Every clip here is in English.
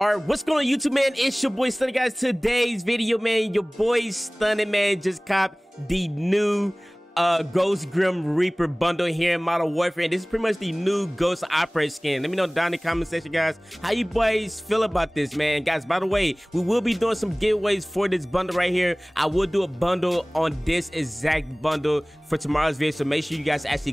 All right, what's going on YouTube, man? It's your boy Stonted, guys. Today's video, man, your boy Stonted, man, just copped the new uh Ghost Grim Reaper bundle here in Modern Warfare. And this is pretty much the new Ghost Operator skin. Let me know down in the comment section, guys, how you boys feel about this, man. Guys, by the way, we will be doing some giveaways for this bundle right here. I will do a bundle on this exact bundle for tomorrow's video. So make sure you guys actually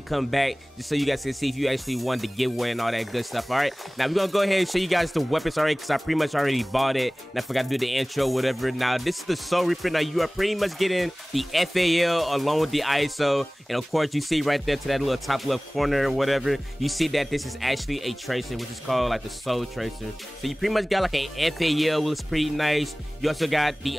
come back just so you guys can see if you actually won the giveaway and all that good stuff. All right. Now we're gonna go ahead and show you guys the weapons already because I pretty much already bought it. And I forgot to do the intro, whatever. Now this is the Soul Reaper. Now you are pretty much getting the FAL along with the ISO. And of course, you see right there to that little top left corner or whatever, you see that this is actually a tracer, which is called like the Soul Tracer. So you pretty much got like a FAL, which looks pretty nice. You also got the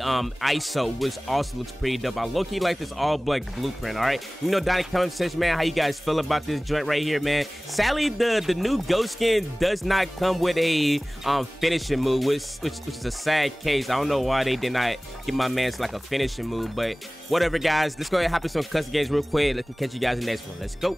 um ISO, which also looks pretty dope. I low key like this all black blueprint. All right, you know Donnie comment section, man, how you guys feel about this joint right here, man. Sadly, the the new ghost skin does not come with a um finishing move, which which, which is a sad case. I don't know why they did not give my man's like a finishing move, but whatever, guys. Let's go ahead and hop in some custom games real quick. Let me catch you guys in the next one. Let's go.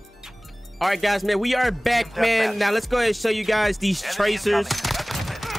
All right, guys, man, we are back, man. Now let's go ahead and show you guys these tracers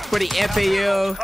for the FAL.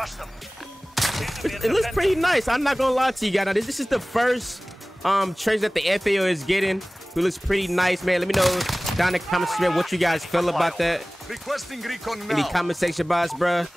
It, looks pretty nice. I'm not gonna lie to you guys. Now, this, this is the first um trace that the FAL is getting. It looks pretty nice, man. Let me know down in the comment section what you guys feel about that. Requesting recon In the comment section box, bruh.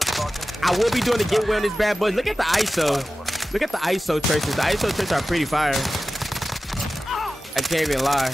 I will be doing the giveaway on this bad boy. Look at the ISO. Look at the ISO traces. The ISO traces are pretty fire. I can't even lie.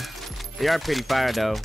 They are pretty fire though.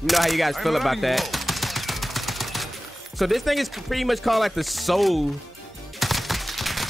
You know how you guys feel about that. So this thing is pretty much called like the Soul.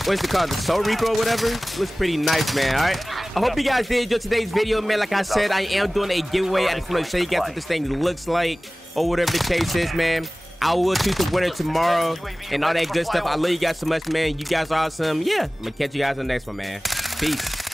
What's it called? The Soul Reaper or whatever? Looks pretty nice, man. All right. I hope you guys did enjoy today's video, man. Like I said, I am doing a giveaway. I just want to show you guys what this thing looks like or whatever the case is, man. I will choose the winner tomorrow and all that good stuff. I love you guys so much, man. You guys are awesome. Yeah, I'm going to catch you guys on the next one, man. Peace.